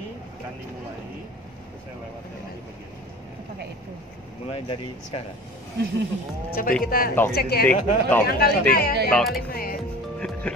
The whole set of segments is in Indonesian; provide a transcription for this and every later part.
ini akan dimulai saya lewatkan lagi bagian ini. pakai itu Mulai dari sekarang. Coba kita TikTok, cek ya. TikTok, Di angka lima ya, di TikTok. angka lima ya.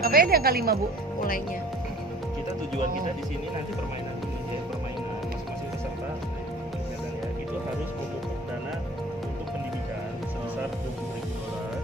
ngapain di angka lima bu Mulainya. kita tujuan kita di sini nanti permainan ini ya permainan masing-masing peserta kelihatan ya itu harus memupuk dana untuk pendidikan sebesar 20 ribu dolar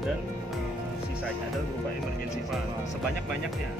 dan eh, sisanya adalah berupa emergency fund sebanyak banyaknya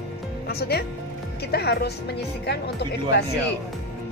Maksudnya kita harus menyisikan untuk edukasi.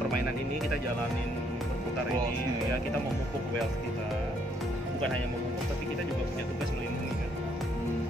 permainan ini kita jalanin berputar ini ya. kita memupuk wealth kita. Bukan hanya memupuk tapi kita juga punya tugas melindungi kan.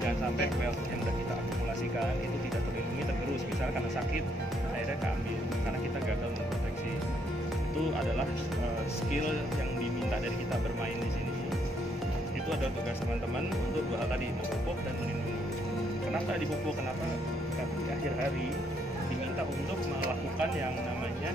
Jangan sampai wealth yang udah kita akumulasikan itu tidak terlindungi tergerus misalnya karena sakit akhirnya keambil. Karena kita gagal memproteksi. Itu adalah uh, skill yang diminta dari kita bermain di sini. Itu adalah tugas teman-teman untuk dua hal tadi memupuk dan melindungi. Kenapa dipupuk? Kenapa? Karena di akhir hari diminta untuk melakukan yang namanya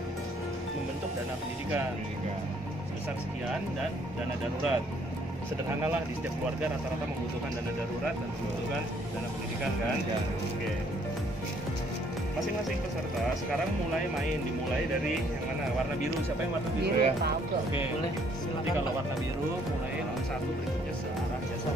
membentuk dana pendidikan. Sebesar sekian dan dana darurat. Sederhanalah di setiap keluarga rata-rata membutuhkan dana darurat dan membutuhkan dana pendidikan kan? Oke. Masing-masing peserta sekarang mulai main dimulai dari yang mana? Warna biru. Siapa yang warna biru, biru ya. Oke boleh jadi silakan kalau warna biru mulai langsung satu berikutnya searah jasa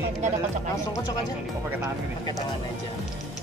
kocok Langsung kocok aja. Oh pakai tangan ini. pakai tangan aja.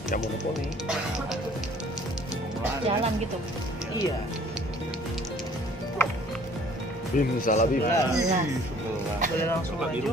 Yang monopoli. jalan gitu Iya. Bim salah bim. Jelas. Boleh langsung maju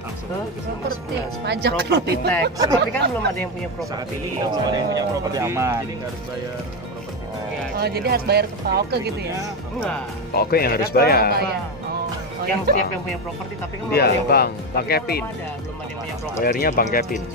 langsung ke properti pajak property tax. Berarti kan belum ada yang punya saat properti. ini yang ada yang punya properti aman. jadi harus bayar properti oh jadi harus bayar ke pauke gitu ya Enggak. Oke yang harus Oh, bayar. oh, oh Yang iya. setiap yang punya properti tapi kan belum Iya ada yang bang, bang belum Kevin. ada, belum ada yang punya properti. Bayarnya bang Kevin.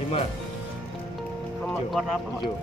lima Warna apa? Pak? Hijau.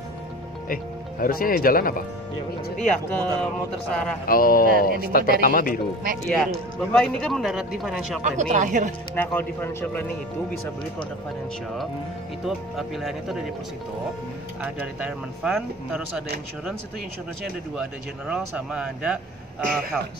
Eh harusnya yang jalan apa? iya Iya, ke motor searah. Oh, Yang dimulai start pertama biru. Iya. Bapak ini kan mendarat di financial aku planning. terakhir Nah, kalau di financial planning itu bisa beli produk financial. Itu uh, pilihannya itu ada deposito, ada retirement fund, terus ada insurance. Itu insurance-nya ada dua, ada general sama ada uh, health.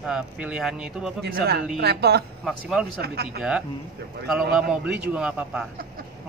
Nah, pilihannya itu Bapak bisa General, beli Travel. maksimal bisa beli tiga. Kalau nggak mau beli juga nggak apa-apa.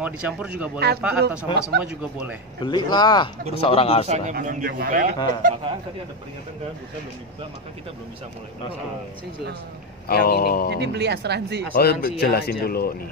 Mau dicampur juga boleh Pak, atau sama semua juga boleh. Beli lah. Masa orang asal. belum dibuka maka kan tadi ada peringatan kan bursa belum dibuka maka kita belum bisa mulai Hmm, Sih jelas. Oh. Yang ini. jadi beli asuransi Oh Asuransi jelasin aja. dulu nih.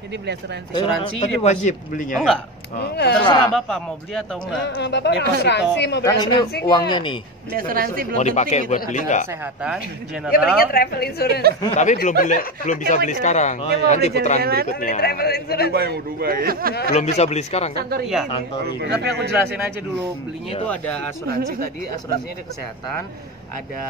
jadi beli asuransi Asuransi Tapi deposito. wajib belinya. Oh enggak, Enggak. terserah Bapak mau beli atau enggak. Bapak Deposito. asuransi mau beli Kan ini uangnya nih. beli asuransi belum Mau dipakai penting gitu. buat beli nggak? Kesehatan, Dia belinya general. travel insurance. Tapi belum beli, belum bisa beli sekarang. Dia mau Nanti putaran berikutnya. beli travel insurance. mau Dubai. Belum bisa beli sekarang kan? Santorini Iya. nih. Tapi aku jelasin aja dulu, belinya itu ada asuransi tadi, asuransinya ada kesehatan, ada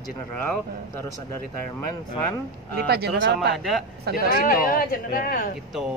general, terus ada retirement fund, Lipa uh, terus general, sama Pak. ada Santorini. deposito. Ah, general. Gitu.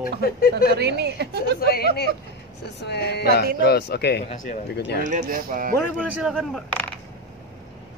Santorini Sesuai ini sesuai Nah, Latino. terus oke. Makasih Pak. Berikutnya. Boleh lihat ya Pak. Boleh boleh silakan Pak.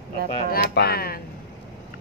Delapan. Delapan.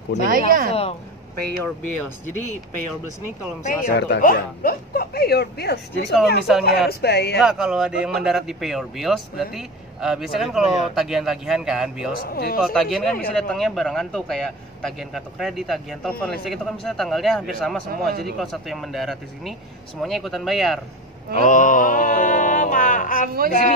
Kuning. Bayar. Langsung. Pay your bills. Jadi pay your bills ini kalau Pay misalnya your Serta satu- Oh, loh kok pay your bills? Jadi Maksudnya kalau misalnya harus bayar. enggak kalau ada yang mendarat di pay your bills berarti uh, biasanya kan kalau tagihan-tagihan kan bills. Jadi kalau tagihan kan bisa datangnya barangan tuh kayak tagihan kartu kredit, tagihan telepon, listrik itu kan bisa tanggalnya hampir sama semua. Jadi kalau satu yang mendarat di sini semuanya ikutan bayar. Oh. Oh, maaf mau Di sini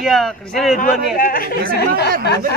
iya, di sini ada dua nih. Di sini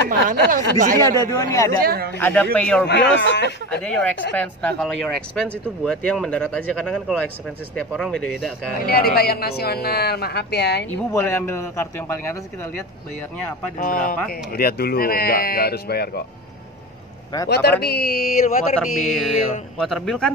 mana langsung di sini ada dua nih ada ada pay your bills, ada your expense. Nah, kalau your expense itu buat yang mendarat aja karena kan kalau expense setiap orang beda-beda kan. Ini hari bayar nasional, maaf ya. Ini Ibu boleh ambil kartu yang paling atas kita lihat bayarnya apa dan Oh, berapa. oke. Lihat dulu, nggak nggak harus bayar kok. Red, Water bill, water, Water bill. Water bill kan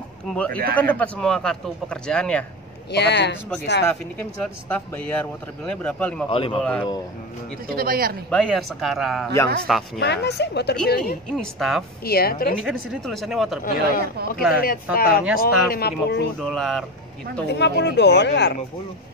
itu kan dapat semua kartu pekerjaan ya. Ya, Pekerjaan itu sebagai staff. staff. Ini kan misalnya staff bayar water billnya berapa? 50 Oh, 50. dolar. Itu Gitu. kita bayar nih. Bayar sekarang. Yang staffnya. Mana sih water billnya? Ini ini staff. Iya, terus Ini kan di sini tulisannya water bill. Oh, kita nah, lihat staff. totalnya Oh, staff 50. 50 dolar gitu. 50 dolar.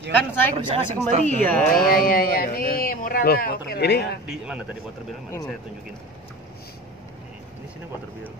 Kan saya bisa kasih kembali ya. Oh, iya iya iya, nih murah Loh, lah. Oke ini di mana tadi water bill mana Ini. saya tunjukin Nih, ini sini water bill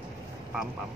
pam pam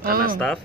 karena staff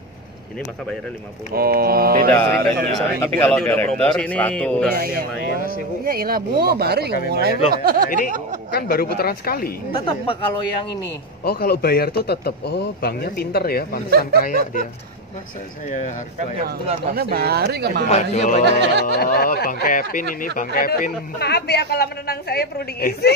ini maka bayarnya 50 Oh, beda rate-nya. misalnya Tapi kalau director promosi nih 100. udah Iya, yang iya. lain Iya, ilah Bu, baru juga mulai. Loh, ini kan baru putaran sekali. Tetap Pak kalau yang ini. Oh, kalau bayar tuh tetap. Oh, banknya pinter ya, pantesan kaya dia. Masa saya harus Kan kebetulan masih- baru nggak majunya banyak. Aduh, Bang Kevin ini, Bang Kevin. Maaf ya kalau renang saya perlu diisi.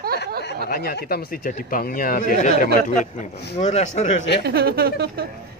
Makanya kita mesti jadi banknya biar dia terima duit gitu. Nguras terus ya.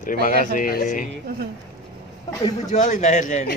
Terima kasih. Ibu jualin akhirnya ini.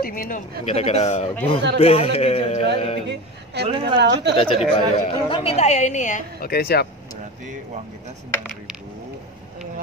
Diminum. Gara-gara ini. Eh, Boleh bener lanjut. Kita jadi bayar. Untung minta ya ini ya. Oke, siap. Berarti uang kita 9000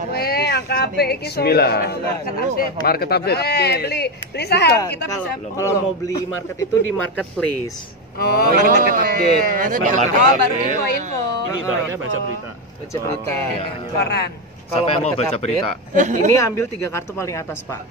Weh, angka AP iki so. Sembilan. Market update. Market update. Eh, beli beli saham kita kalau bisa. kalau mau beli market itu di marketplace. Oh, ini oh, market update. Ada market Oh, baru update. info-info. Ini ibaratnya baca berita. Baca berita. Iya. Koran. Kalau Siapa yang mau market baca update, berita? Ini ambil tiga kartu paling atas, Pak.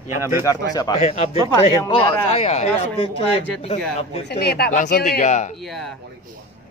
Yang ambil kartu siapa? Eh, update Bapak yang Oh, saya. Langsung Update buka aja tiga. Sini tak Langsung tiga. Iya.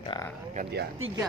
Nah, gantian. Tiga.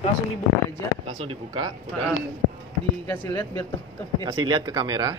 Langsung dibuka aja. Langsung dibuka, Nah, udah. Dikasih lihat biar teman-teman Kasih lihat ke kamera.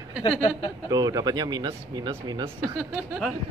Tuh, dapatnya minus, minus, minus.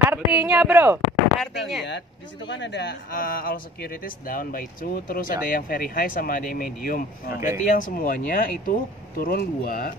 Artinya, Bro. Artinya. lihat di situ kan ada uh, all securities down by two terus Ya. ada yang very high sama ada yang medium Oke. berarti yang semuanya itu turun dua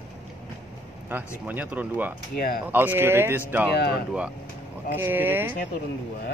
Nah, semuanya turun dua. ya Oke. All securities down, Iya. turun dua. all Oke. securitiesnya turun dua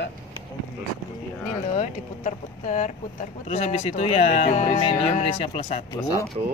Terus kemudian Ini loh, diputer-puter, puter-puter. terus habis itu turun. yang Medium risk. medium plus satu plus satu.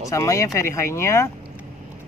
Oke. sama yang very high-nya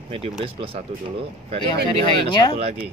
medium risk plus satu dulu. Very Yang high very minus high-nya satu lagi.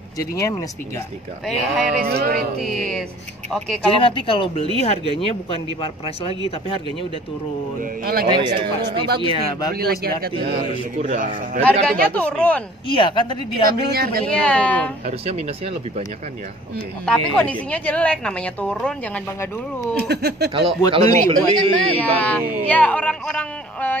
Jadinya minus Minus tiga tiga. Very Wow. high risk securities. Oke, jadi kalau nanti kalau beli harganya bukan di par price lagi tapi harganya udah turun Oh, lagi Oh, iya. turun. Oh, bagus Iya, nih. Beli bagus lagi harga berarti. Ya, turun. bersyukur dah. Berarti harganya bagus nih. turun. iya kan tadi diambil harga Iya. turun Harusnya minusnya lebih banyak kan ya? Oke. Mm-mm. Tapi Iya, kondisinya jelek, namanya turun, jangan bangga dulu. Kalau Buat kalau beli, mau beli, beli. ya, ya orang-orang eh,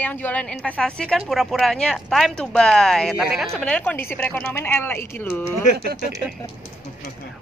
yang jualan investasi kan pura-puranya time to buy. Iya. Tapi kan sebenarnya kondisi perekonomian elek iki lho.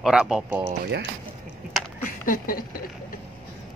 Ora popo ya.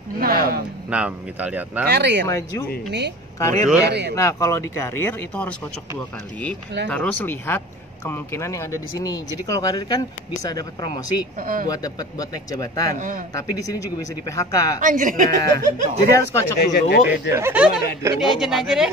Enam. 6 kita lihat 6. Karir. maju Ini karir Mundur. ya. Nah, kalau di karir itu harus kocok dua kali, Lah. terus lihat kemungkinan yang ada di sini. Jadi kalau karir kan bisa dapat promosi Heeh. buat dapat buat naik jabatan, Heeh. tapi di sini juga bisa di PHK. Anjir. Nah, jadi harus kocok dulu. Jadi agent aja deh.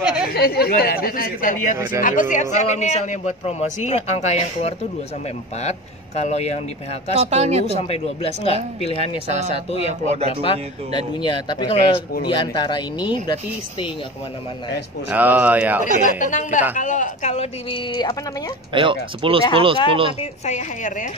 Dua terus kita lihat di sini. Aku siap-siap Kalau ini ya. misalnya buat promosi, angka yang keluar tuh 2 sampai 4. Kalau yang di PHK Totalnya 10 tuh? sampai 12 enggak. Pilihannya salah Oh, satu yang Oh, keluar berapa dadunya itu. dadunya. Tapi kalau 10 di ini. antara ini berarti stay nggak ke mana-mana. Eh, 10. Oh ya, oke. Mbak, tenang Mbak, Kita kalau kalau di apa namanya? ayo 10 10 PHK, 10. Nanti saya hire ya.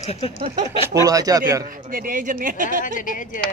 10 aja biar Jadi agent ya. Nah, jadi aja.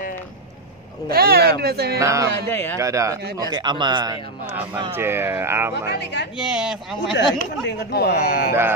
Enggak, Eh, enam. dua Enam nggak ada ya. Enggak ada. Berarti Oke, berarti aman. aman. Aman, Cie. Dua Aman. kali kan? Yes, aman. Udah, itu kan yang kedua. Udah.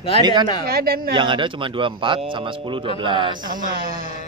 Enggak Ini ada kan enam. Nggak ada enam. Yang ada cuma 24 sama 10 12. Aman.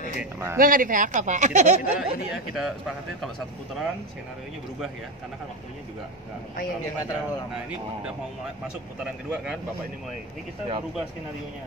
Oke. Aman. Gua nggak di PHK, Pak. Kita, kita ini ya kita sepakatin kalau satu putaran skenario nya berubah ya karena kan waktunya juga nggak Oh, iya, terlalu iya. terlalu lama. Nah ini udah mau mulai masuk putaran kedua kan bapak ini mulai. Ini kita berubah skenario nya.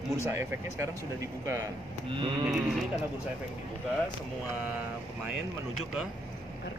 Bursa efeknya sekarang sudah dibuka. Jadi di sini karena bursa efek dibuka, semua pemain menuju ke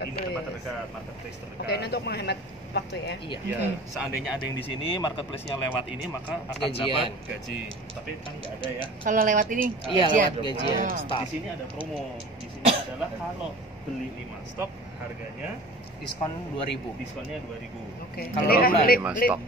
ini tempat terdekat, marketplace terdekat. Oke, ini untuk menghemat waktu ya. Iya. Ya, seandainya ada yang di sini marketplace-nya lewat ini maka akan Gajian. dapat gaji. Tapi kan nggak ada ya. Kalau lewat ini, Iya, gajian. lewat gajian Oh. staff. Di sini ada promo. Di sini adalah kalau beli 5 stok harganya Diskon 2000. diskonnya 2000. Oke. Kalau Beli, lima, beli, lima beli. stok.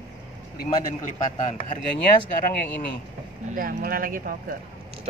5 dan kelipatan. Harganya sekarang yang ini. Udah, mulai lagi poker.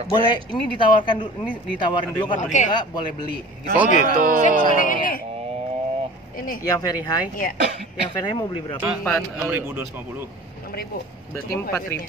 Boleh ini ditawarkan dulu ini ditawarin Ada dulu kan beli. Enggak, boleh beli. Gitu. Oh gitu. Saya mau beli ini. Oh, Ini. Yang very high, Iya, yang very high mau beli berapa? Ah, 4 6250. 6000. Berarti Cukup 4000.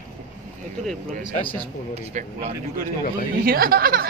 Itu udah belum diskon. Kasih kan? 10 ribu. Pulang juga deh. Iya.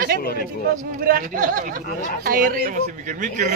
10 ribu. Jadi 4200. Air itu. masih mikir-mikir.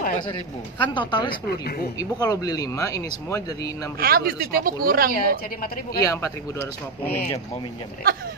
Masa ribu. Kan totalnya 10.000. Ibu kalau beli 5 ini semua jadi 6.250. Habis duitnya Bu kurang, Iya, Bu. jadi 4000 kan? Iya, 4.250. Mau minjem, mau minjem.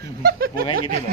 Bunganya gini loh.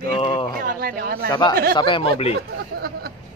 Tuh. Ini online, ya, online. Siapa siapa yang mau beli?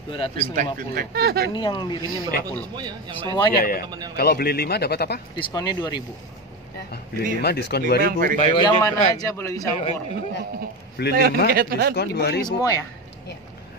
250. Ini yang ini 50. Semuanya. Semuanya. Iya, iya. teman-teman yang Kalau beli 5 dapat apa? Diskonnya 2000. Beli 5 diskon lima 2000. very high. Yang mana aja boleh dicampur. Beli 5 diskon Ibu beli 2000. semua ya?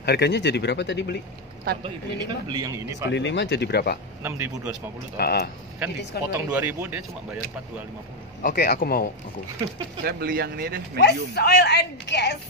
Harganya jadi berapa tadi beli? Ini kan beli yang ini Pak. Beli 5 jadi berapa? 6250 toh. Ah, ah. Kan Di diskon dipotong 2000 dia cuma bayar 4250. Oke, aku mau. Aku. Saya beli yang ini deh, West Oil and Gas.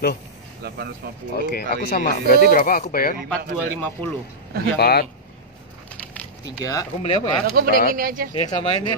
Loh, 850 oke. Aku kali- sama. Berarti berapa aku bayar? 4250. 4 tiga Aku beli apa ya? Aku beli yang ini aja. Ya samain ya.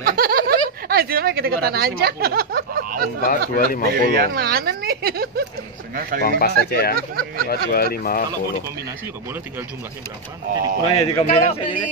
Ah, cuma kita ketan aja. empat dua lima puluh Mana nih? uang pas aja ya empat dua lima kalau mau puluh dikombinasi juga boleh tinggal jumlahnya berapa nanti Oh dikurangi ya kalau dikombinasi beli.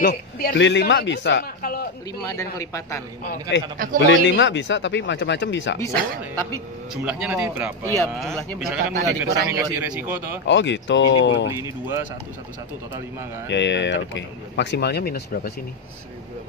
Loh, biar beli lima bisa? kalau lima dan kelipatan ini kan eh karena Aku beli ini. lima bisa tapi macam-macam bisa bisa Boleh. tapi jumlahnya nanti Oh, berapa iya, jumlahnya misalkan berapa, kan nanti dikurangi kasih 2000. resiko toh oh gitu ini boleh beli ini dua satu satu satu total lima kan ya ya ya oke maksimalnya minus berapa sih ini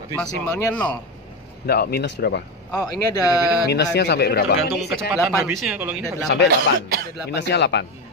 maksimalnya nol Nggak, minus berapa oh ini ada Beda-beda. Minusnya sampai berapa? tergantung kan? kecepatan Delapan. habisnya kalau ini delapan. sampai 8 Ada delapan. minusnya 8 Hmm.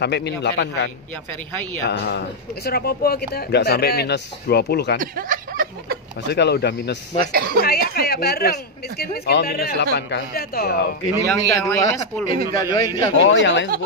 Sampai min Yang 8 very kan? high- yang very high ya Ah, Besok apa kita nggak sampai minus 20 kan? Maksudnya kalau udah minus kaya kaya bareng. Miskin miskin oh bareng. minus 8 kan? Udah toh. Ya oke. Ini yang minta yang dua. lainnya 10 Ini minta dua ini satu. oh yang lain 10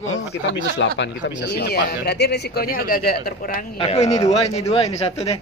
oh kita minus 8 kita minus Iya. 8 iya berarti risikonya agak-agak terkurangi Iya. Aku ini dua, ini dua, ini satu deh.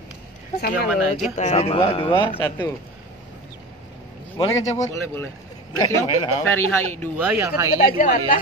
sama Yang mana kita. Ini Sama. dua, dua, satu. Boleh kan campur? boleh boleh berarti yang very high dua yang Ikut-ikut high-nya aja dua ya.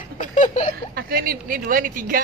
Aku ini ini dua ini tiga.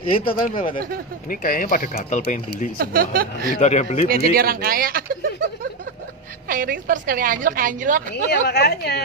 Ini total berapa tuh? ini kayaknya pada gatel pengen beli semua kita dia beli Biar beli jadi orang kaya. Kayak ringster sekali anjlok anjlok. iya makanya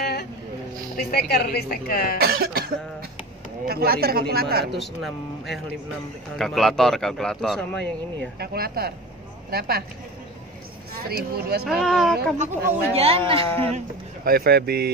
risteker risteker Kalkulator, kalkulator. 506 eh 56 Kalkulator, kalkulator. sama yang ini ya Kalkulator. Berapa? 1290. Ah, kamu kehujanan. Hai Feby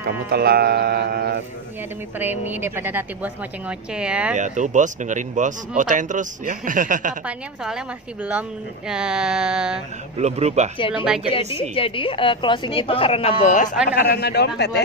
kamu telat Ya demi premi daripada nanti bos ngoceh-ngoceh ya. ya tuh bos dengerin bos Mm-mm, ocain terus ya Kapannya soalnya masih belum eh, belum berubah belum Belum budget. jadi jadi eh, closing itu karena bos apa karena dompet ya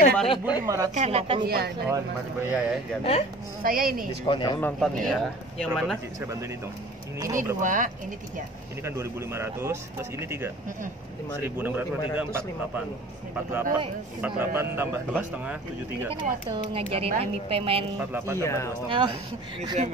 5550 Karena kan Iya. Oh, lima ribu ya ya. Jangan Saya ini. diskon ya. kamu nonton ya yang Berapa mana? biji? saya bantuin itu ini, Ini dua, ini tiga. ini kan 2500 terus ini tiga. Mm-mm. 1600 48 48 48 tambah dua setengah Ini 73 kan waktu ngajarin MIP main 48 Iya, tambah dua oh, setengah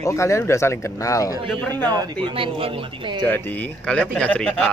oh kalian udah saling kenal? Udah pernah waktu itu. main Dua, MIP. jadi kalian punya cerita.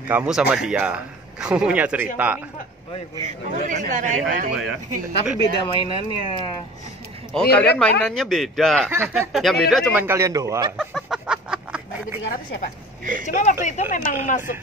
Kamu sama dia. Kamu punya cerita. Ya tapi beda mainannya oh kalian mainannya beda. Yang beda cuman kalian doang. 1300 ya, Pak? cuma waktu itu memang masuk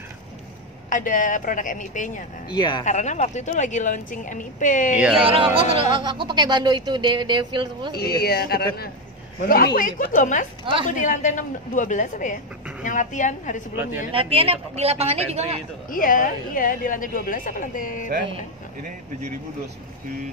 ada produk MIP-nya kan? Iya. Karena waktu itu lagi launching MIP Iya. Ya orang aku aku, aku pakai bando itu de devil terus. iya karena Loh, aku ikut loh mas waktu di lantai 6, 12 apa ya yang latihan hari sebelumnya Latihannya kan Latihan apa, di lapangannya di juga nggak? itu. iya iya di lantai 12 apa lantai Saya ini tujuh ribu dua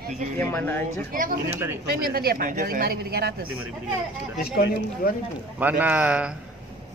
tujuh Yang mana aja? Ini aku yang tadi. Ini yang tadi ya, aja, saya. 5300. 5300 sudah Diskon yang dua ribu. mana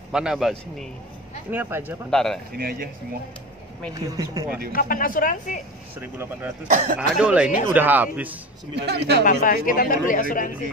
mana mbak sini ini apa aja pak bentar Ini aja semua. medium semua Medium. kapan asuransi 1800 aduh lah ini udah habis 9000 Nggak apa-apa, kita ntar beli 2000. asuransi.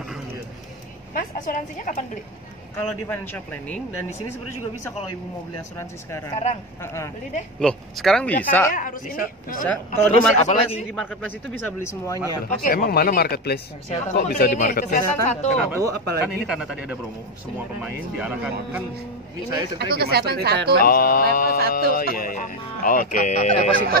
Mas asuransinya kapan beli kalau di financial planning dan di sini sebenarnya juga bisa kalau ibu mau beli asuransi sekarang sekarang Heeh. beli deh loh sekarang Udah bisa kaya harus Bisa. ini bisa Heeh. kalau di marketplace apalagi? di marketplace itu bisa beli semuanya Marketplace. emang mana marketplace Kesehatan. kok bisa di marketplace kesehatan satu Kenapa? Satu, apalagi? kan ini karena tadi ada promo semua pemain diarahkan kan ini saya Aku ceritanya kesehatan satu, level satu. oh iya iya oke. Deposito.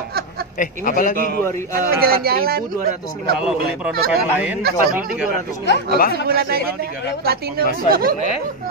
Eh ini apalagi dua Kan eh, jalan-jalan. 4.250 kalau beli produk yang lain maksimal 300 apa Sebulan aja Maksimal dah, tiga lewat kartu. Platinum.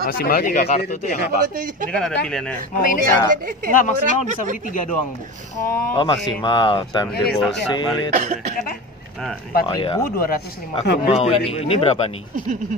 maksimal tiga kartu tuh yang apa ini kan ada pilihannya. Mau Ini bisa? aja deh. nggak maksimal bisa beli tiga doang bu. Oh maksimal. Time deposit. Nah ini. empat Oh, iya. ribu dua ratus lima aku mau ini. ini berapa nih?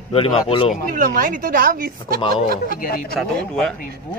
250 Ini belum main itu udah habis. aku mau. Tiga ribu Satu, dua.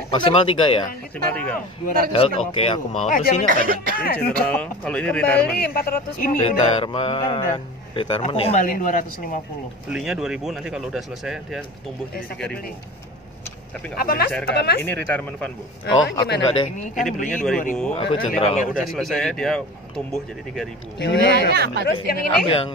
maksimal tiga ya? Maksimal 3 dua ratus health oke aku mau. Terus ini apa nih? ini general. Kalau ini kembali retirement. 400 Ini retirement. Retirement aku ya? kembaliin dua ratus lima puluh. Belinya 2000 nanti kalau udah selesai dia tumbuh jadi Besok beli. 3000 tapi nggak Apa, boleh Mas? dicairkan Apa, Mas? ini retirement fund bu oh Ah, aku gimana? enggak deh ini ini belinya 2000 Aku nanti general. kalau udah selesai 3000. dia tumbuh jadi 3000 Pilihannya apa Terus tuh? yang ini? aku yang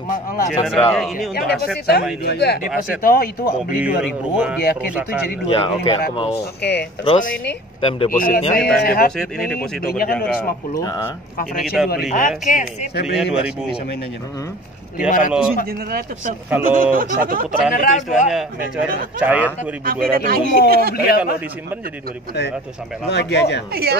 General. ini Yang untuk aset deposito sama ini juga? Aset. deposito itu beli Mobil, dua ribu rumah, di akhir itu jadi dua ya ribu oke aku mau oke terus, terus kalau ini time depositnya Iya, Time deposit, ini deposito kan berjangka. 250 Heeh. ini kita 2000 belinya Oke, sip. Belinya Mas, 2000 bisa main aja. Mm-mm. dia kalau 500 general tetap kalau satu putaran itu istilahnya mature cair Ah. 2200 Aku mau beli tapi kalau disimpan jadi 2200 sampai lama lagi aja. Iya.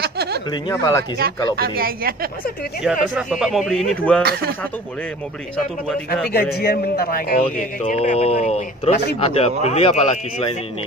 belinya apa lagi sih kalau beli aja. masa duitnya ya terserah bapak mau beli ini dua sama satu boleh mau beli satu dua tiga nanti gajian bentar lagi oh Iya, gitu gajian berapa? 2000 ya? terus 4000. ada beli apa lagi selain ini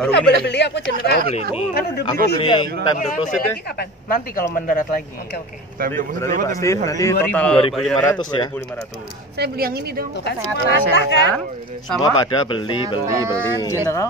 baru Nggak ini boleh beli aku general. Oh beli ini. Kan udah beli Aku beli tiga. time Iya, deposit lagi kapan? Nanti kalau mendarat lagi. Oke oke. Time deposit Berarti berapa pasti time nanti total 2500 ya? 2500 Saya beli yang ini dong. Kasih kesehatan. malah. Kesehatan Semua sama pada beli, beli, beli. general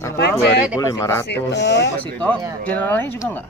Aku Budget, 2500. deposito. Generalnya juga nggak?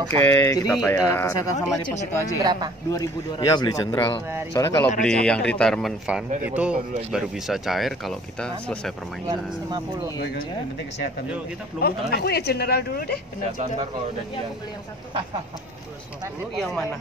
Oke, Jadi kita bayar. kesehatan sama deposito aja ya? Berapa? 2200. Iya beli general. Soalnya kalau beli yang retirement fund itu baru bisa cair kalau kita selesai permainan. 50. Yang penting kesehatan yuk kita belum Oh, muter nih aku ya general dulu deh. Benar Kesehatan ntar kalau udah jian. Lu yang mana?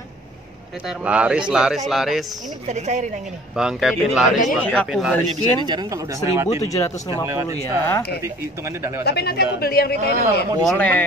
Retirement Laris, laris, laris. Ini bisa dicairin yang ini. Bang Kevin laris, Bang Kevin laris. beli- bisa dicariin kalau udah lewatin 1750 udah lewatin ya. Berarti hitungannya udah lewat Tapi nanti aku beli yang retainer kalau ya. mau Boleh.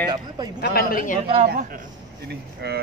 Kapan belinya? Apa apa? Ini eh,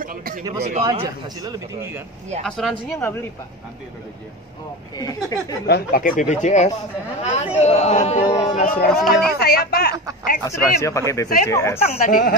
kalau Deposito lama, aja. hasilnya lebih tinggi kan Iya. Asuransinya nggak beli pak? nanti udah gajian. Oke. Pakai BPJS. Aduh. asuransinya. Tadi saya Pak ekstrim. Asuransinya pakai Saya mau BPJS. utang tadi.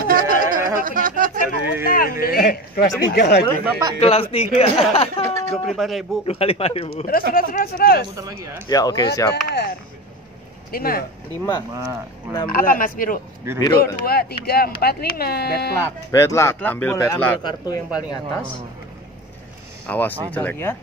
Utang beli. Kelas 3 lagi. Bapak Kelas 3. 25 ribu. 25 ribu. Terus terus terus terus. muter lagi ya Ya oke siap. Lima. lima, Ma, enam Apa. Mas Biru? biru. Biru. Dua, tiga, empat, lima. Bad luck. Bad luck, ambil boleh bad ambil kartu yang paling atas. Awas nih Oh, jelek. bayar.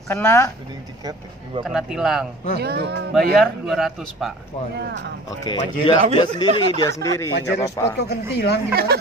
Kena kena tilang. Ya. Bayar 200 pak. Oke. Wajib. Dia, dia sendiri, dia sendiri, Wajar nggak spot kok apa-apa. kentilang gimana?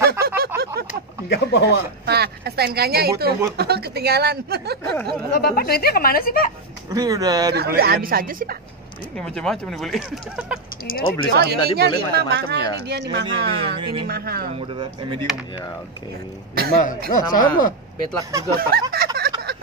Enggak bawa. Nah, STNK-nya itu ketinggalan. Nggak Bapak duitnya ke mana sih Pak? Ini udah dibeliin. Udah habis aja sih, Pak. Ini macam-macam dibeli. Iya, Oh beli Oh, saham tadi ininya boleh lima macam-macam mahal, ya? ini dia nih mahal, ini mahal. Yang moderat, eh medium. Ya oke. Lima. Nah, sama. Bad luck juga pak.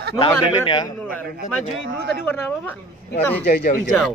Tampilin berarti ya. nular. Majuin dulu tadi warna apa pak? Warna hijau, hijau, Hijau.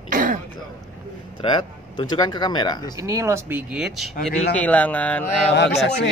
Thread, tunjukkan ke kamera. Ini lost baggage, Ah, jadi kehilangan. Oh, eh, ya, bagasi.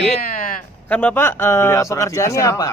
Kan bapak eh, asuransi pekerjaannya apa?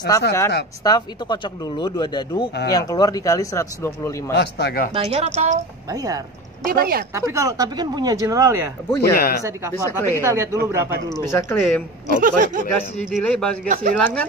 Staff Staff, kan? staff. Staff itu kocok dulu dua dadu, Ah. yang keluar dikali 125. Astaga. Bayar atau Bayar. dibayar? Tapi kalau tapi kan punya general ya. Punya. Bisa di cover. Bisa Tapi kita lihat dulu berapa dulu. Bisa klaim. Oh. Gas delay, gas hilang kan?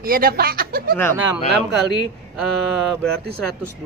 Iya dah, Pak. 6. 6, 6 kali eh, berarti 125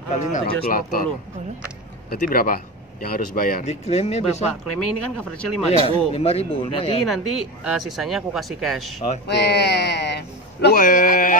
Kali eh, enam. 750. Berarti berapa yang harus bayar? Diklaimnya bisa. Bapak, klaimnya ini kan coverage-nya Iya, 5000. 5000. Berarti lumayan. nanti eh, sisanya aku kasih cash. Oke. Weh.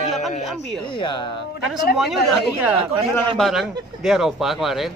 Iya kan diambil. Iya. Karena semuanya udah Aku iya. kehilangan barang di Eropa kemarin.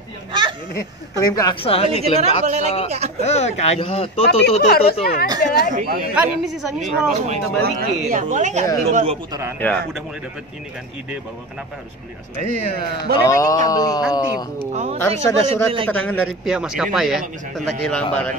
Ini klaim ke Aksa. Ini klaim ke general boleh Aksa. lagi nggak? Eh, Aji. Ya, tuh tuh tuh tuh tuh harusnya tuh. ada lagi. Kan ini sisanya semua langsung kita balikin. Iya, boleh nggak beli? belum dua putaran udah mulai dapat ini kan ide bahwa kenapa harus beli asuransi Iya. Boleh lagi nggak beli? Oh. Nanti, Bu. Oh, Harus ada surat keterangan dari pihak maskapai ya tentang kehilangan barang.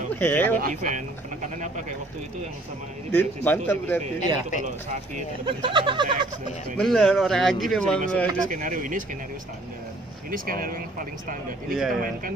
event penekanannya apa kayak waktu itu yang sama ini mantap berarti. Iya. Sakit ada perencanaan teks dan sebagainya. Bener, orang Aji Jadi memang aduh. skenario ini skenario standar ini skenario yang paling standar ini Iya, kita iya. mainkan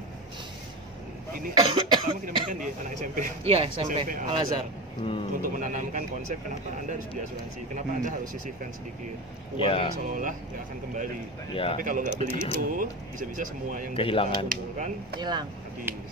ini pertama kita mainkan di anak SMP Iya, SMP Al Azhar. Hmm. untuk menanamkan konsep kenapa anda harus beli asuransi kenapa anda harus sisihkan sedikit uang Ya. yang seolah nggak akan kembali Ya. tapi kalau nggak beli itu bisa-bisa semua yang Kehilangan. kita kumpulkan Hilang. habis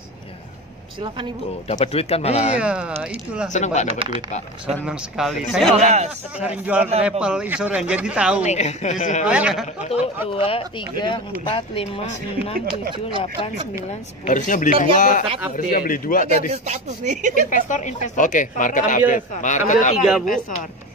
Silakan Ibu. Tuh, dapat duit kan malah. Iya, itulah. Seneng Pak dapat duit, Pak. Senang sekali. Saya orang sering jual travel insurance jadi tahu. Satu, dua, tiga, empat, lima, enam, tujuh, delapan, sembilan, sepuluh. Harusnya beli dua. Harusnya beli dua tadi. status nih. Investor, investor. Oke, market Ambil- update. Market ambil update. tiga, Bu.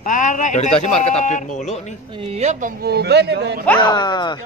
Para Dari tadi market update mulu nih. Iya, Bang Buben ya doyan Ya. banget.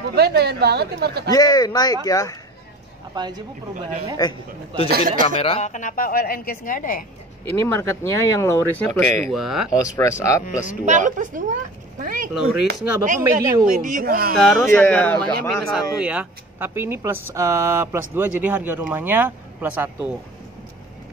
Buben doyan banget nih market. Ye, naik ya. Apa aja Bu perubahannya? Eh, tunjukin ke kamera. Uh, kenapa oil and gas nggak ada ya? Ini marketnya yang low risknya plus Oke. 2 House price up plus Baru 2. plus dua. Naik. Low risk nggak Bapak Eh, medium. medium. Terus Iya, harga rumahnya minus satu ya. Tapi ini plus eh, plus 2 jadi harga rumahnya plus 1.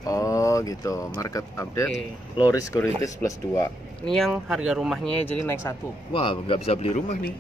Oh, gitu. Market update. Oke. Low risk securities plus 2. Ini yang harga rumahnya jadi naik satu. Wah, nggak bisa beli rumah nih.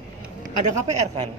Ada KPR kan?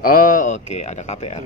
Oh, oke, ada KPR.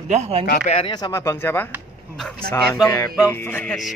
Udah lanjut. KPR-nya sama bank siapa? Sang Bang- Bang Kevin. Fresh.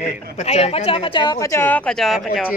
Ayo kocok, kocok, kocok, kocok, kocok.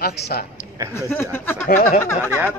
Aksa. Kita lihat.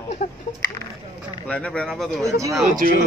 Lainnya brand apa tuh? Tujuh.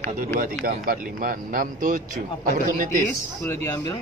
Satu, dua, tiga, empat, lima, enam, tujuh. Opportunities boleh diambil.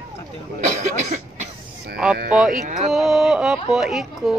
Boleh ya. Opo iku, opo iku.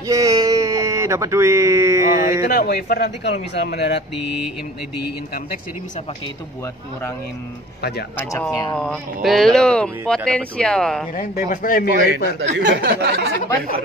Yeay, dapat duit. Oh, itu nah waiver nanti kalau misalnya mendarat di di income tax jadi bisa pakai itu buat ngurangin Pajak. pajaknya. Oh, Oh, belum duit, potensial. Kirain bebas premi Oh, wiper. enak tadi udah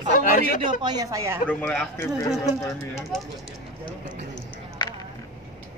Seumur hidup oh ya saya. udah mulai aktif ya Fahmi ya.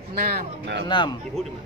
Enam. Enam.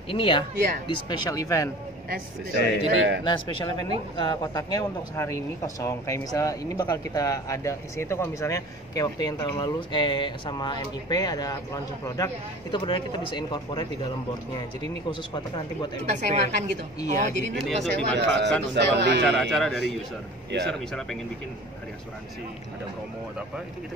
Ini ya Iya. di special event. S. Eh, Jadi, nah special event ini uh, kotaknya untuk sehari ini kosong. Kayak misalnya ini bakal kita ada isinya itu kalau misalnya kayak waktu yang tahun lalu eh sama MIP ada launch produk itu sebenarnya kita bisa incorporate di dalam boardnya. Jadi ini khusus kotak nanti buat MIP. Kita sewakan gitu. Iya, Oh, jadi gitu. nanti ini kita untuk sewa. dimanfaatkan untuk acara-acara dari user Iya. user misalnya pengen bikin hari asuransi ada promo atau apa itu kita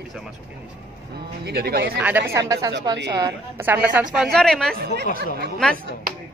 bisa masukin di sini Oh, Jadi kalau pembayaran Ada saya pesan-pesan sponsor. Pesan-pesan sponsor ya, Mas? Mas,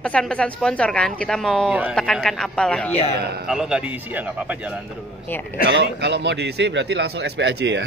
pesan-pesan sponsor kan? Kita mau Iya, tekankan iya. apalah. Iya. kalau nggak diisi ya nggak apa-apa jalan terus Iya. Kalau kalau mau diisi berarti langsung SPAJ ya.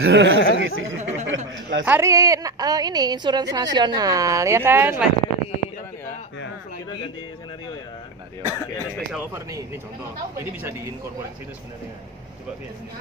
Hari eh, ini insurans nasional ya kan wajib beli. ya kita ganti skenario ya Skenario, ada special offer nih ini contoh ini bisa diincorporate sini sebenarnya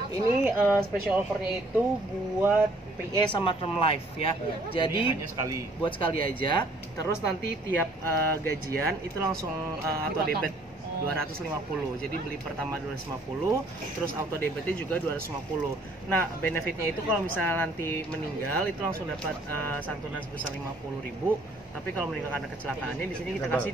Ini uh, special offernya itu buat PE sama term life ya. ini Jadi hanya sekali buat sekali aja. Terus nanti tiap uh, gajian itu langsung uh, auto debit 250. Jadi beli pertama 250, terus auto debitnya juga 250. Nah, benefitnya itu kalau misalnya nanti meninggal itu langsung dapat uh, santunan sebesar 50.000. Tapi kalau meninggal karena kecelakaannya di sini kita kasih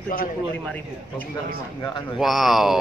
75.000. 75. Enggak anu. ya? Wow,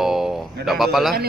enggak apa-apa lah. Kan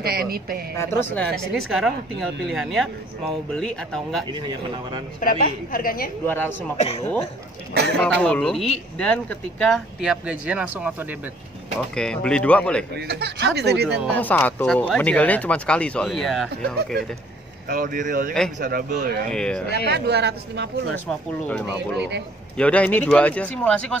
50% kayak MIP. Nah, terus nah di sini sekarang tinggal pilihannya mau beli atau enggak. ini hanya penawaran Berapa harganya? 250 pertama beli dan ketika tiap gajian langsung auto debit Oke, beli dua boleh? satu ditentang. Oh satu. Satu aja. Meninggalnya cuma sekali soalnya. Iya. Ya oke deh. Kalau di realnya Eh. kan bisa double ya. Iya. Berapa? 250. 250 250. Ya udah ini Ini dua kan aja. simulasi kalau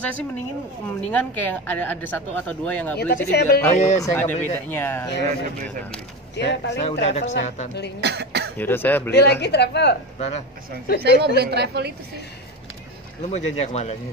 saya sih mendingin mendingan kayak ada ada satu atau dua yang nggak Ya, beli tapi jadi saya biar beli. tahu Oh, iya, ada bedanya Iya, saya beli, saya beli. Dia paling Saya udah ada kesehatan. belinya. Ya udah saya beli. Beli lah. lagi travel. Parah. Saya mau beli travel itu sih. Lu mau janji ke mana nih?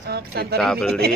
Oh, Kita beli.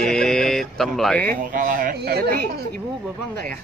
Mau kalah ya? Iya, jadi ibu bapak enggak ya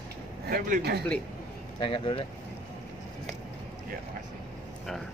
Saya beli. Bu. beli Saya enggak dulu deh. Iya, makasih. Nah,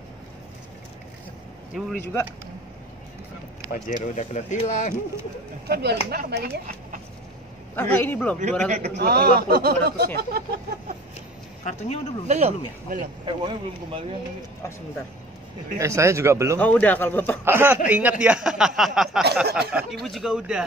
ibu beli juga Pajero udah kelihatan hilang. Kok 25 kembalinya? ah enggak, ini belum 200 250 200 nya kartunya udah belum Belum. ya Belum. Eh, uangnya belum kembalian tadi. oh sebentar eh saya juga belum. oh udah kalau bapak Ingat ya. ibu juga udah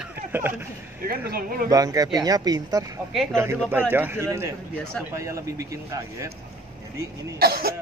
Ya kan udah 10. Bang Kepinya pinter. Oke, Udah kalau udah Bapak aja. lanjut jalan Ini deh, seperti biasa. supaya lebih bikin kaget jadi ini saya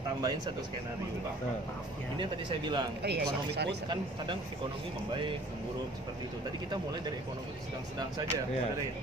tambahin satu skenario ini yang tadi saya bilang Oh iya, iya, mood sorry. kan kadang ekonomi membaik memburuk seperti itu tadi kita mulai dari ekonomi sedang-sedang saja Iya. moderate.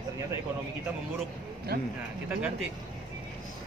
ternyata ekonomi kita memburuk Hmm. nah kita ganti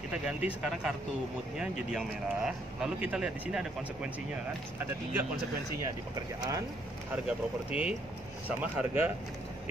kita ganti sekarang kartu moodnya jadi yang merah. Lalu kita lihat di sini ada konsekuensinya kan? Ada tiga konsekuensinya di pekerjaan harga properti sama harga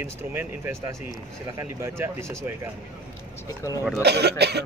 instrumen investasi. Silahkan dibaca disesuaikan Jadi kalau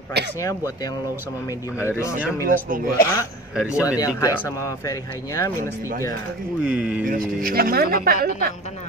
price-nya buat yang low sama medium itu Harusnya masih minus 2A, Harusnya buat yang tiga. high sama very high-nya minus 3. Wih. Yang mana Pak? Lu Pak? Tenang, tenang, tenang.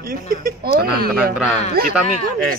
Oh Tenang, iya. tenang, tenang. Kita mi eh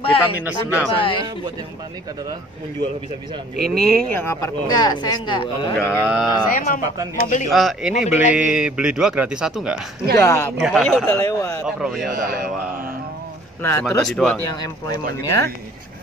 kita minus Tapi 6. biasanya buat yang panik adalah menjual habis-habisan. Ini yang apartemen. Enggak, minus saya enggak. dua. Enggak. Saya mau mau beli. Eh, ini beli beli dua gratis satu nggak? Enggak, promonya udah lewat. Oh, promonya udah lewat. Nah, terus buat yang employment-nya,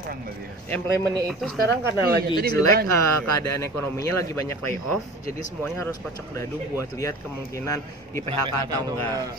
Sekarang tadi ya. employment-nya itu sekarang karena Iya, lagi jelek banyak. uh, keadaan ekonominya lagi banyak layoff, jadi semuanya harus kocok dadu buat lihat kemungkinan di PHK atau enggak.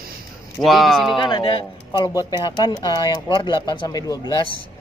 Jadi di sini kan ada kalau buat PHK kan uh, yang keluar 8 sampai 12.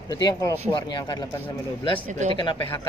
Berarti yang kalau keluarnya angka 8 sampai 12 berarti kena PHK.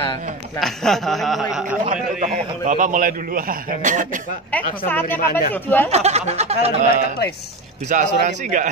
Nah, Bapak boleh mulai dulu. Bapak mulai duluan. Jangan khawatir, Pak. Eh, saatnya kapan sih jual? Kalau di marketplace Bisa asuransi nggak?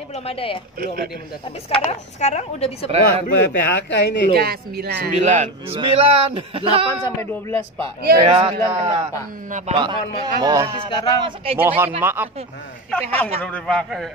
Ini belum ada ya? belum ada yang. Tapi sekarang sekarang udah bisa Wah, belum? PHK ini. Belum. Ya, 9. Sembilan. Sembilan. 8 sampai 12, Pak. Iya. Ya. 9 kenapa? Kenapa? Pak. Mohon maaf, Mohon. berarti sekarang Mohon maaf. di PHK.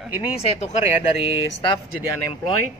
Ini saya tuker ya dari staff jadi unemployed.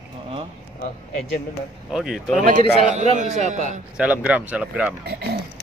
Oh, agent benar. Oh gitu. Kalau nggak jadi selebgram bisa apa? Selebgram, selebgram.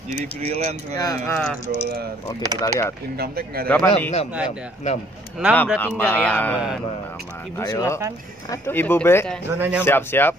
Jadi freelance Ya, sekarang ah. dolar. Oke, kita lihat. Income tax nggak ada. Berapa Enam. nih? Nggak ada. 6. 6 berarti enggak ya Aman, aman. aman. Ibu Ayo. silakan. Aduh, Ibu B. Zona nyaman. siap-siap.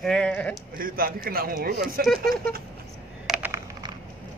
Itu tadi kena mulu barusan.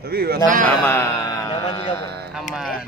Tapi Nah. Aman. Juga, Bu. Aman.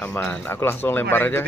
Aman. Aku langsung lempar aja.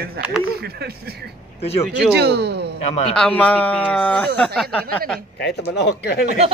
7. Tujuh. Aman. Tipis, Aman. Aduh, saya bagaimana nih? Kayak temen oke nih.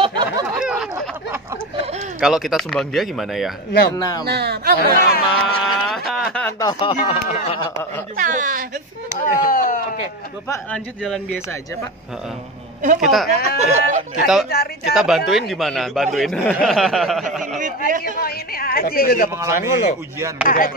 Kalau kita sumbang dia gimana ya? 6. Enam. Nah, aman. Aman. Toh. Tas. Oke, Bapak lanjut jalan biasa aja, Pak. Heeh. Kita kita kita bantuin gimana? Bantuin. Tapi dia dapat loh. ujian. Aja.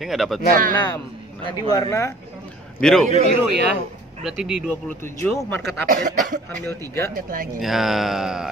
Dia nggak dapat. Enam. Enam. Tadi warna Biru. biru ya. Berarti di 27 market update ambil 3. Lihat lagi. Ya,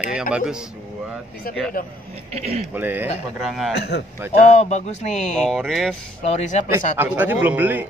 ayo yang bagus. Dua, Bisa tiga. dulu dong. Boleh. Pegerangan. Baca. Oh, bagus nih. Loris. Florisnya plus Eh, 1. aku tadi belum beli.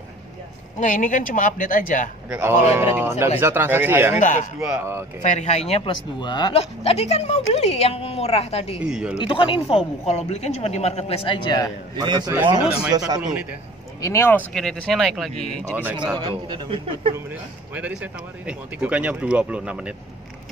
Enggak, ini kan cuma update aja. Oh, berarti bisa nggak lagi. bisa transaksi Very ya? high Enggak. plus dua. Oke. Very high-nya plus 2. Loh, tadi kan mau beli yang murah tadi. Iya loh. Itu kan info, Bu. Kalau beli kan cuma di marketplace aja. Ini Marketplace. plus Udah main plus 40 satu. menit ya. Ini all securities-nya naik lagi. Oh, Jadi naik semua- satu. Kita udah main 40 menit. Makanya tadi saya tawarin Eh, mau 30 bukannya 26 menit.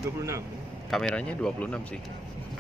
26. Kameranya 26 sih.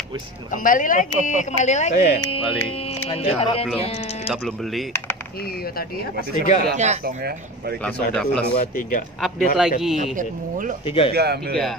Kembali lagi, kembali lagi. Eh, balik. Lanjut, Ya, belum. Kita belum beli. Iya tadi apa? Berarti Tiga. sudah Ya. ya. Balikin Langsung udah plus. 2, 3. Update lagi. Update mulu. 3 ya? Tiga. Tiga.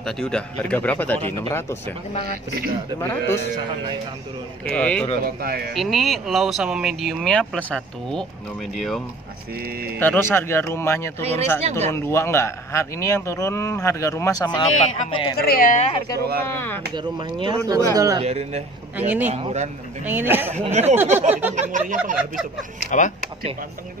Tadi udah. Harga berapa tadi? 600 ya? 500. Saham naik saham turun. Oke. Ya. Ini low sama mediumnya plus 1. No medium. Masih. Terus harga rumahnya turun turun dua enggak? Har ini yang turun harga rumah sama Sini, aku apartemen. tuker ya harga rumah. Harga rumahnya Turun dua. dolar. Biarin deh. Yang ini. Angguran penting. Yang ini kan itu memorinya apa nggak habis tuh Pak? Apa? Oke. Panteng itu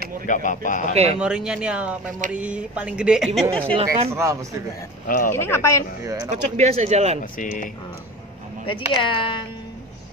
memori. Nggak apa-apa. Oke. memorinya nih oh, memori paling gede. Ibu silakan. Ekstra pasti deh. Oh, Ini ngapain? Iya. Kocok biasa jalan. Masih Gajian.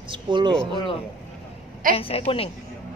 10. 10. Eh, saya kuning.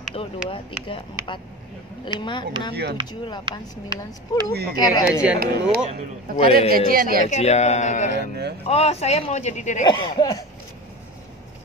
Tuh, 2, 3, 4, 5, Oh, 6, gajian. 7, 8, 9, 10. Wih, Oke, gajian. Gajian dulu. Karir gajian ya. Gajian. ya. Oh, saya mau jadi direktur.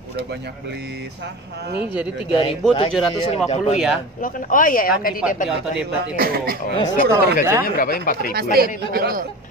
Udah banyak beli saham. Ini jadi Udah 3.750 ya. Lo kan Oh iya, Kan oke di, di di debat. debat itu. Oh, sekarang gajinya berapa? 4000 Pasti ya? ribu.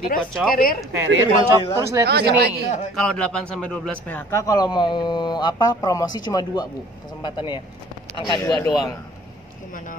Dikocok. Carrier kocok. Terus lihat di Oh, sini. Kalau 8 sampai 12 PHK kalau mau apa promosi cuma dua Bu kesempatannya. Angka dua doang. Gimana?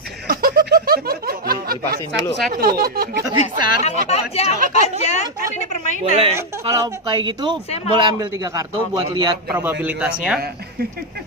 Di- dipasin dulu. Satu-satu. Enggak bisa. Apa aja, apa aja. Kan ini permainan. Boleh. Kalau kayak gitu Saya boleh ambil tiga kartu buat lihat probabilitasnya.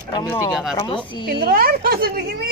Ambil tiga kartu. Pinteran langsung begini.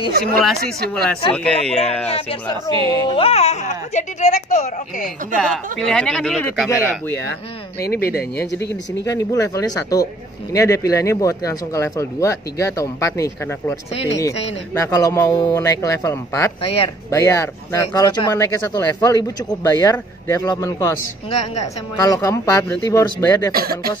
Simulasi simulasi. Oke ya, Biar simulasi. seru. Wah, aku jadi direktur. Oke. Ini, enggak, pilihannya kan ini dulu ada ke tiga kamera. ya bu ya. Nah ini bedanya, jadi di sini kan ibu levelnya satu. Ini ada pilihannya buat langsung ke level 2, 3 atau 4 nih karena keluar seperti Saya ini, ini. saya ini. Nah kalau mau naik ke level 4 Bayar. bayar. Nah kalau cuma naiknya satu level ibu cukup bayar development cost. Enggak, enggak, saya Kalau keempat berarti ibu harus bayar development cost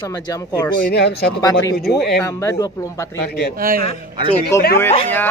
sama jam course. Ibu ini harus 1,7 4.000 M, tambah Bu. 24.000 Target. Ayo. Cukup duitnya.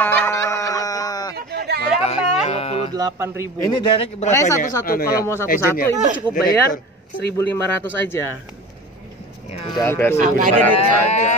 Makanya. 28.000 Ini direct berapa Makanya satu-satu kalau mau satu-satu ibu cukup bayar 1.500 aja. Ya. Udah bayar Gitu. 1500 Nggak ada duit. saja.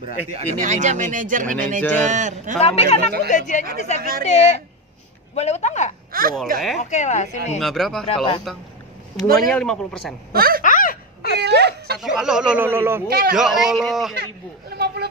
Berarti ada Ini aja manajer nih Manajer. Tapi kan aku gajiannya bisa gede. Boleh utang nggak? Boleh. Oke lah, sini. Bunga berapa kalau utang? Bunganya 50%. Ya, lo lo lo lo lo. Ya Allah.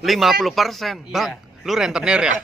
50 persen, bang. Lu rentenir ya?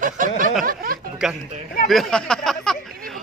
Bukan.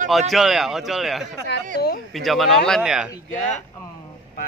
ojol ya, ojol ya. Satu, Pinjaman online ya. 3 4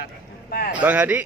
empat. Bang Hadi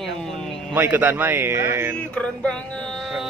Yang kuning. mau ikutan main. keren banget.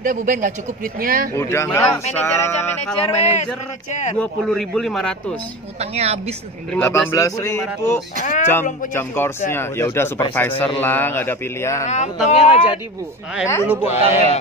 Udah Bu Ben nggak cukup duitnya. Udah Lima. nggak Manajer aja, usah. manajer. Kalau manajer manajer. 20.500. Utangnya habis. 18 ribu Ah, jam punya jam course-nya. Ya udah supervisor lah, nggak ada pilihan. Utangnya nggak jadi, Bu. AM dulu Bu. AM.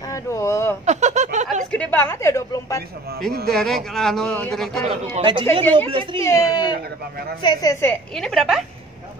Aduh. Habis gede banget ya 24. Ini sama Ini direct anu direktur Gajinya Gajiannya 12 gede. ada pameran. C, C, C. Ini berapa?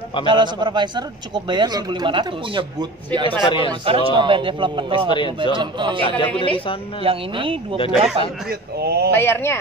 Kalau supervisor cukup bayar 1.500. punya booth di Seribu atas lima ratus. Karena cuma bayar development doang, nggak Experience bayar contoh. Oke, kalau yang ini Yang ini 28. Oh. bayarnya.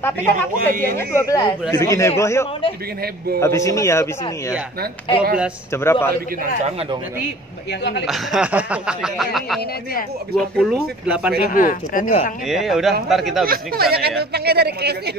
Tapi kan aku gajiannya 12. Dibikin heboh yuk. Dibikin heboh Habis ini ya, habis ini ya. Iya. Nanti 12. Jam berapa? Dua kali bikin beneran. rancangan dong Berarti yang Dua ini Yang ini aja. 28.000. Nah, berarti utangnya Iya, berapa? udah ntar kita habis ini ke sana Kebanyakan ya. utangnya dari case-nya.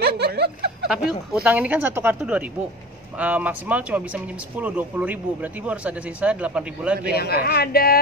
Tapi utang ini kan satu kartu 2000. Uh, maksimal cuma bisa minjem 10 20 ribu berarti bu harus ada sisa 8 ribu lagi Yang nggak ada.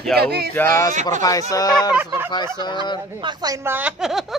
Ya udah, supervisor, supervisor. Maksain banget.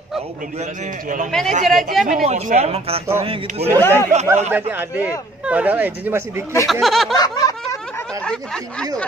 Tahu belum dijelasin jualan. Manajer aja, mau manajer. jual Emang karakternya gitu sih. Mau jadi, mau jadi ade, padahal agentnya masih dikit ya. Targetnya tinggi loh.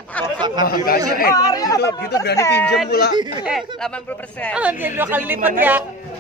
Makanya eh gitu gitu berani pinjam pula. Eh, 80 persen. Jadi dua kali lipat ya.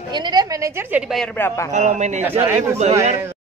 Ini deh manajer jadi bayar berapa? kalau manajer ibu bayar